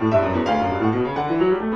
Música